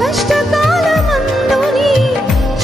కష్టకాలమందుని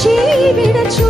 చేయి విడచు